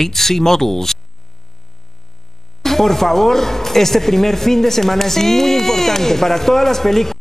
8C models. Por favor, este primer fin de semana es muy importante para todas las películas.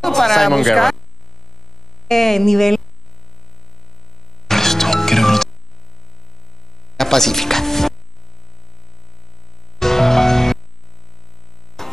Para Simon buscar eh, nivel pacífica.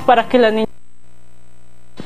para que la niña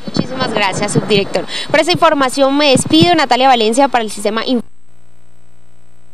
Muchísimas gracias, subdirector. Por esa información me despido, Natalia Valencia, para el sistema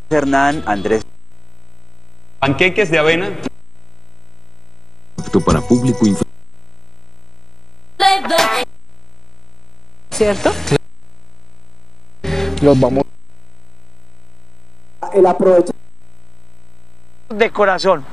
Hernán Andrés. Panqueques de avena. Para público infantil. ¿cierto? Los vamos. El aprovecho. De corazón.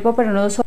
Cuerpo, pero no so-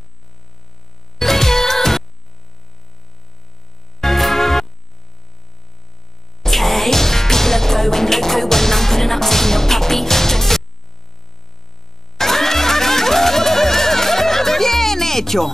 Bien hecho.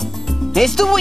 Estuvo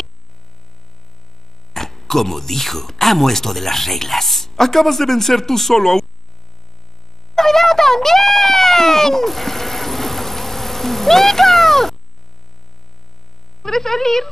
Como dijo, amo esto de las reglas. Acabas de vencer tú solo a un... también! ¡Nico! ¿Puede salir?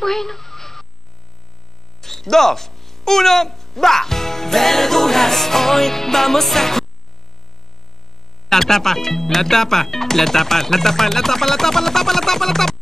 Bueno. Dos, uno, va. verduras. Hoy vamos a La tapa, la tapa, la tapa, la tapa, la tapa, la tapa, la tapa, la tapa, la tapa.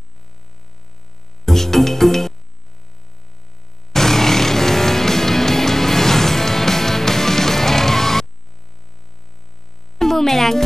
Boomerang.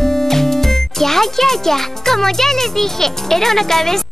Ya, ya, ya. Como ya les dije, era una cabeza.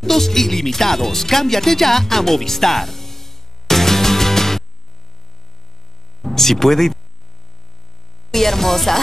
Dos ilimitados. Cámbiate ya a Movistar. Si puede... muy hermosa.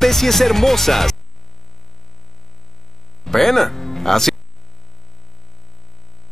Especies hermosas. Pena. Así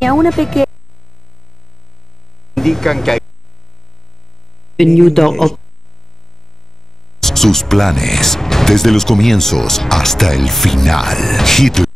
una pequeña Indican que hay Sus planes, desde los comienzos hasta el final. Hitler.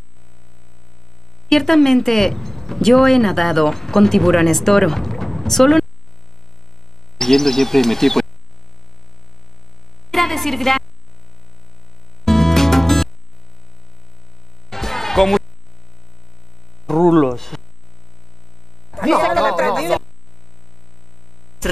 Ciertamente, yo he nadado con tiburones toro. Solo Yendo siempre metí pues. era decir gracias.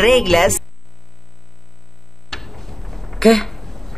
Reglas. ¿Qué?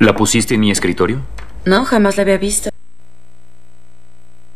¿La pusiste en mi escritorio? No, jamás la había visto.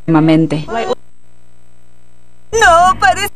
Mente. No, parece.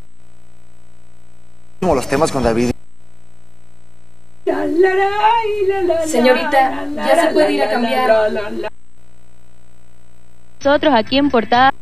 como los temas con David. Señorita, ya se puede ir a cambiar. Nosotros aquí en portada.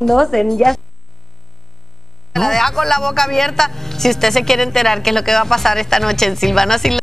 dos en ya La deja con la boca abierta si usted se quiere enterar qué es lo que va a pasar esta noche en Silvana Silva.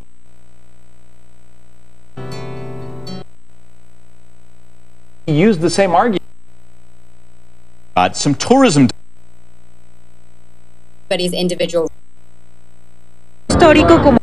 Use the same argument. Uh, some tourism individual. histórico como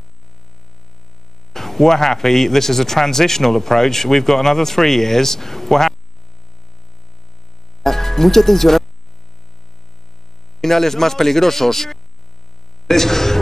We're happy. This is a transitional approach. We've got another three years. We're happy. Mucha atención a finales más peligrosos.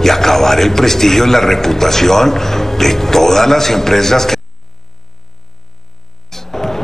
Y acabar el prestigio y la reputación de todas las empresas que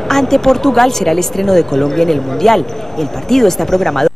Ante Portugal será el estreno de Colombia en el Mundial. El partido está programado.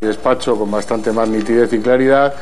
Despacho con bastante más nitidez y claridad.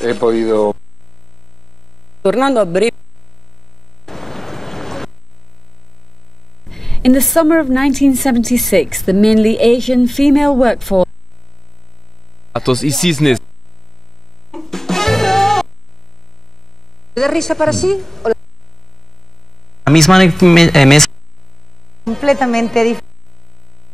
He podido Tornando a breve. In the summer of 1976, the mainly Asian female workforce Gatos y cisnes. de risa para sí o La misma mesa. completamente diferente.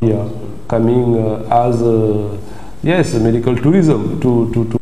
yeah, coming uh, as uh, yes medical tourism to, to, to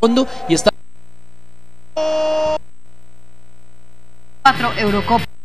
fondo y está Cuatro Eurocopa.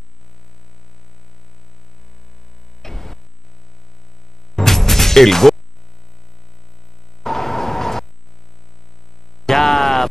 El gol. Ya.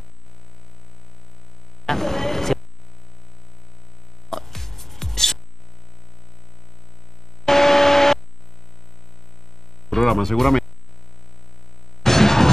Programa, seguramente.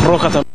Roja también.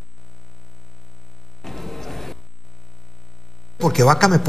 Porque Vaca me